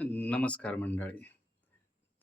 नमस्कार मंडळी.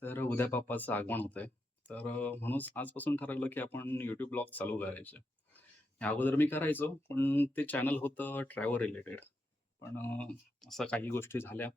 तर उद्या बाप्पाचं आगमन होतंय. तर म्हणून म्हणूनच आजपासून ठरवलं, की आपण यूट्यूब ब्लॉग चालू करायचे. या अगोदर मी करायचो, पण ते चॅनल होतं ट्रॅव्हल रिलेटेड. पण असं काही गोष्टी झाल्या,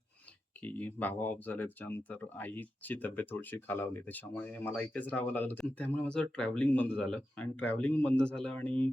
की बाबा ऑफ झाले. त्याच्यानंतर आईची तब्येत थोडीशी खालावली. त्याच्यामुळे मला इथेच राहावं लागलं. त्यामुळे माझं ट्रॅव्हलिंग बंद झालं आणि ट्रॅव्हलिंग बंद झालं आणि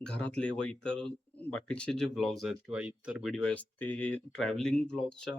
घरातले व इतर बाकीचे जे ब्लॉग्स आहेत किंवा इतर व्हिडिओ आहेत, ते ट्रॅव्हलिंग ब्लॉगच्या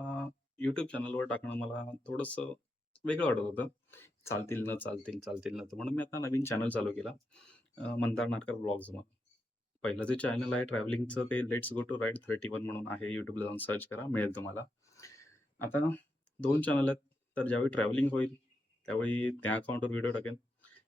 युट्यूब चॅनलवर टाकणं मला थोडंसं वेगळं वाटत होतं. चालतील न चालतील, चालतील न. तर म्हणून मी आता नवीन चॅनल चालू केला. मंदार नाटकर ब्लॉग्स म्हणून. पहिलं जे चॅनल आहे ट्रॅव्हलिंगचं ते लेट्स गो टू राईड 31 म्हणून आहे. YouTubeला जाऊन सर्च करा, मिळेल तुम्हाला. आता दोन चॅनल आहेत. तर ज्यावेळी ट्रॅव्हलिंग होईल, त्यावेळी त्या अकाउंटवर व्हिडिओ टाकेन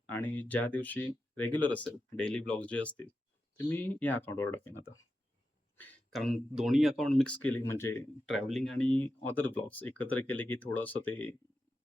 आणि ज्या दिवशी रेग्युलर असेल, डेली ब्लॉग्स जे असतील, ते मी या अकाउंटवर टाकेन आता. कारण दोन्ही अकाउंट मिक्स केले म्हणजे ट्रॅव्हलिंग आणि अदर ब्लॉग्स एकत्र केले, की थोडंसं ते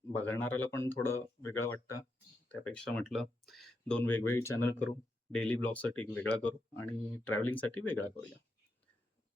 बघणाऱ्याला पण थोडं वेगळं वाटतं. त्यापेक्षा म्हटलं दोन वेगवेगळे चॅनल करू. डेली ब्लॉगसाठी एक वेगळा करू आणि ट्रॅव्हलिंगसाठी वेगळा करूया.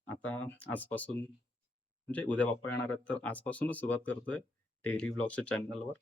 आता आजपासून म्हणजे उद्या बाप्पा येणार आहेत, तर आजपासूनच सुरुवात करतोय. डेली ब्लॉगच्या चॅनलवर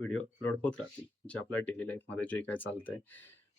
व्हिडिओ अपलोड होत राहतील. जे आपल्या डेली लाईफमध्ये जे काही चालतंय,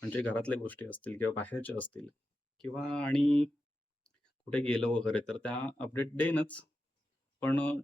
म्हणजे घरातल्या गोष्टी असतील किंवा बाहेरच्या असतील किंवा आणि कुठे गेलो वगैरे, तर त्या अपडेट देईनच. पण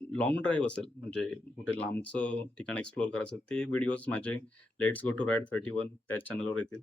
लॉंग ड्राईव्ह असेल, म्हणजे कुठे लांबचं ठिकाण एक्सप्लोर करायचं, ते व्हिडिओज माझे लेट्स गो टू राईड 31 त्या चॅनलवर येतील.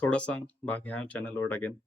थोडासा भाग ह्या चॅनलवर टाकेन.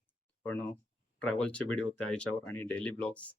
पण ट्रॅव्हलचे व्हिडिओ त्या याच्यावर आणि डेली ब्लॉग्स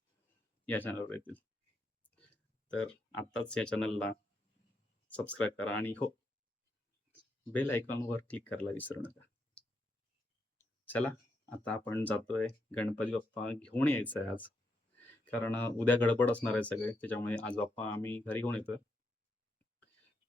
या चॅनलवर येतील. तर आत्ताच या चॅनलला सबस्क्राईब करा आणि हो, बेल आयकॉनवर क्लिक करायला विसरू नका. चला, आता आपण जातोय. गणपती बाप्पा घेऊन यायचं आहे आज. कारण उद्या गडबड असणार आहे सगळे. त्याच्यामुळे आज बाप्पा आम्ही घरी घेऊन येतोय.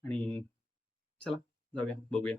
आणि चला जाऊया, बघूया.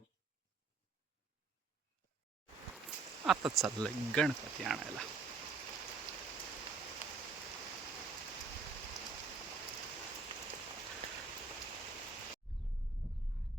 आताच चाललंय गणपती आणायला.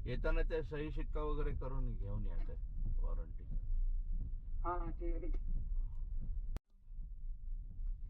येताना त्या सही शिक्का वगैरे करून घेऊन यायचं हा ते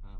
हा.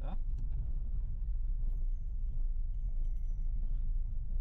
हा?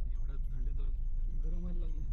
एवढ्या थंडीत गरम व्हायला लागलं.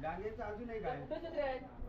डांगेचं अजून एक आहे भाऊ हे विलास.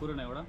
पूर्ण एवढा?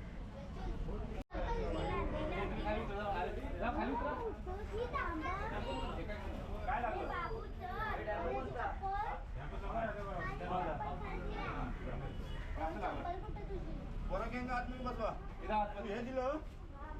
पोरं आतमध्ये बसवा हे दिलं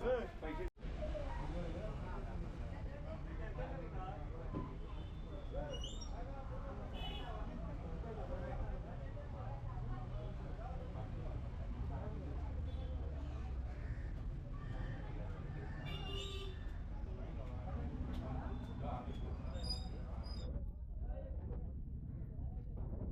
ए, पैसे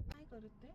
काय करत ते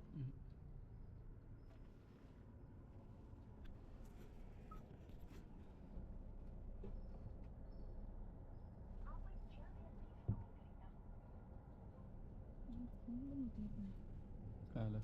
काय आलं?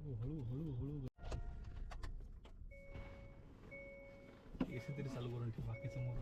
हळू हळू हळू एसी तरी चालू करून ठेव बाकीचं मोर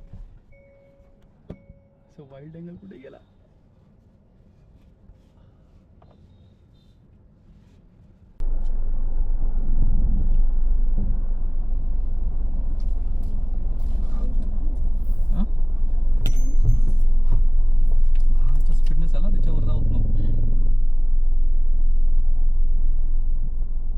असं वाईल्ड अँगल कुठे गेला?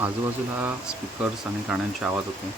आजूबाजूला स्पीकर्स आणि गाण्यांचे आवाज होते.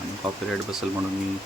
आणि कॉपीराईट बसेल म्हणून मी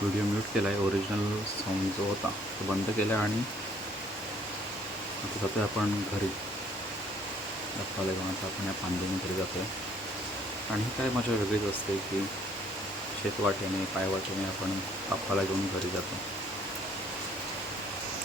व्हिडिओ म्यूट केला आहे ओरिजिनल साऊंड जो होता तो बंद केला आणि आता जातो आपण घरी. बाप्पाला घेऊन आता आपण या पांडून घरी जातो आहे आणि काय मजा वेगळीच असते की शेतवाटेने पायवाटेने आपण बाप्पाला घेऊन घरी जातो.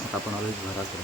आता आपण आलो घराकडे.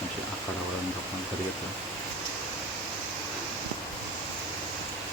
म्हणजे आखाडावरून आपण घरी येतो हा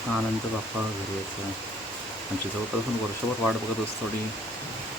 आनंद बाप्पा घरी यायचा. म्हणजे जवळपासून वर्षभर वाट बघत असतो आणि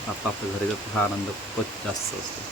बाप्पा आपल्या घरी जातो. हा आनंद खूपच जास्त असतो.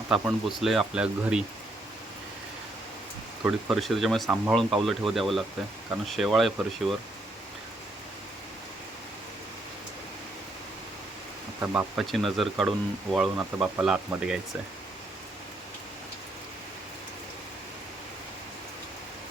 आता आपण पोचले आपल्या घरी. थोडी फरशी त्याच्यामुळे सांभाळून पावलं ठेवत द्यावं लागतं कारण शेवाळ आहे फरशीवर. आता बाप्पाची नजर काढून वाळून आता बाप्पाला आतमध्ये घ्यायचं आहे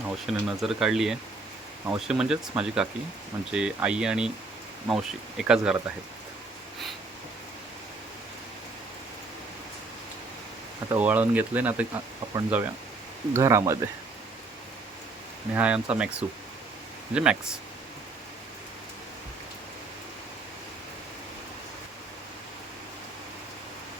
मावशीने नजर काढली आहे. मावशी म्हणजेच माझी काकी म्हणजे आई आणि मावशी एकाच घरात आहेत. आता ओवाळून घेतले ना आता आपण जाऊया घरामध्ये. आणि हा आहे आमचा मॅक्सू म्हणजे मॅक्स.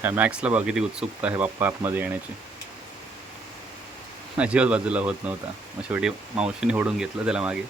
ह्या मॅक्सला बघा किती उत्सुकता आहे बाप्पा आतमध्ये येण्याची. अजिबात बाजूला होत नव्हता. मग शेवटी मावशीने ओढून घेतलं त्याला मागे.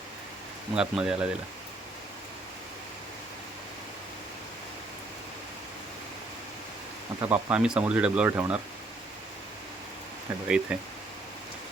मग आतमध्ये आला त्याला. आता बाप्पा आम्ही समोरच्या टेबलावर ठेवणार. हे बघा इथे.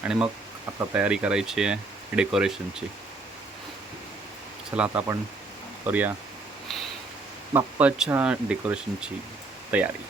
आणि मग आता तयारी करायची आहे डेकोरेशनची. चला आता आपण करूया बाप्पाच्या डेकोरेशनची तयारी.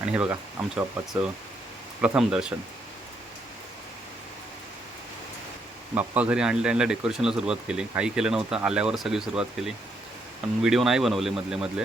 आणि हे बघा आमच्या बाप्पाचं प्रथम दर्शन. बाप्पा घरी आणल्या आणल्या डेकोरेशनला सुरुवात केली. काही केलं नव्हतं आल्यावर सगळी सुरुवात केली. पण व्हिडिओ नाही बनवले मधले मधले.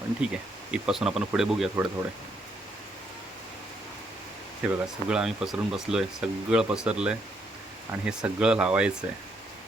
पण ठीक आहे. इथपासून आपण पुढे बघूया थोडे थोडे. हे बघा सगळं आम्ही पसरून बसलो आहे सगळं पसरलं आहे आणि हे सगळं लावायचं आहे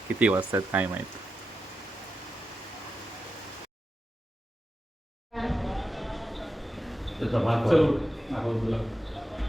किती वाजता आहेत काय माहीत.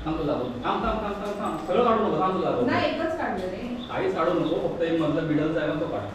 त्याचा भाग सगळं काढू नको थांब तुला नाही एकच काढलं रे. काहीच काढू नको फक्त एक मधला मिडल आहे ना तो काढ.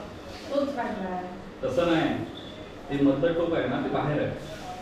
तोच काढला तसं नाही. ते मधलं टोक आहे ना ते बाहेर आहे.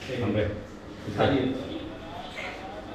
ते थांबे. खाली आहे.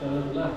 तर तुला.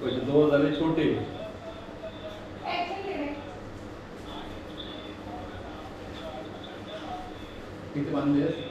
पहिले दोन झाले छोटे. किती बांधले आहेत?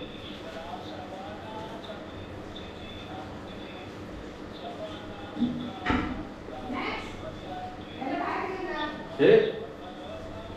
हे? पुढे.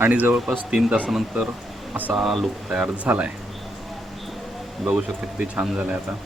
आणि जवळपास तीन तासानंतर असा लुक तयार झाला आहे बघू शकते किती छान झालं आहे आता.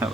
हा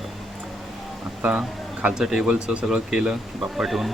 आता खालचं टेबलचं सगळं केलं की बाप्पा ठेवून.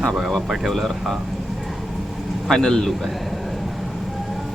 हा बघा बाप्पा ठेवल्यावर हा फायनल लुक आहे.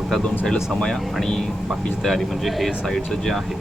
त्या दोन साईडला समया आणि बाकीची तयारी म्हणजे हे साईडचं जे आहे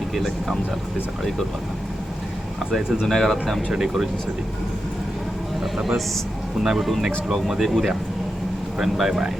ते केलं की काम झालं. ते सकाळी करू आता. जायचं जुन्या घरातल्या आमच्या डेकोरेशनसाठी. आता बस पुन्हा भेटू नेक्स्ट ब्लॉगमध्ये उद्या. पण बाय बाय